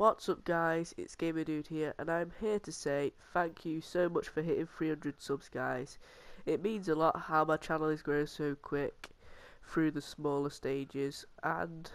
What's up guys, it's Gamer Dude here and I'm here to say thank you so much for hitting 300 subs guys. It means a lot how my channel is growing so quick through the smaller stages and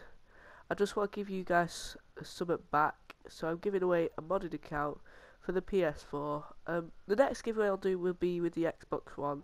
I just want to give you guys something back so I'm giving away a modded account for the PS4. Um, the next giveaway I'll do will be with the Xbox One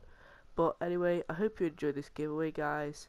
but anyway I hope you enjoy this giveaway guys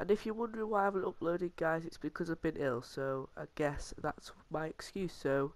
and if you're wondering why I haven't uploaded, guys, it's because I've been ill, so I guess that's my excuse. So,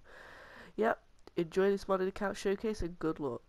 yep, enjoy this modded account showcase and good luck.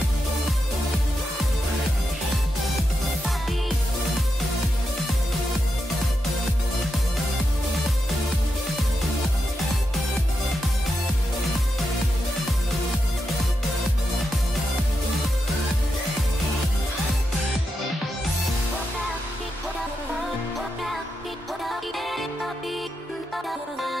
Hop out,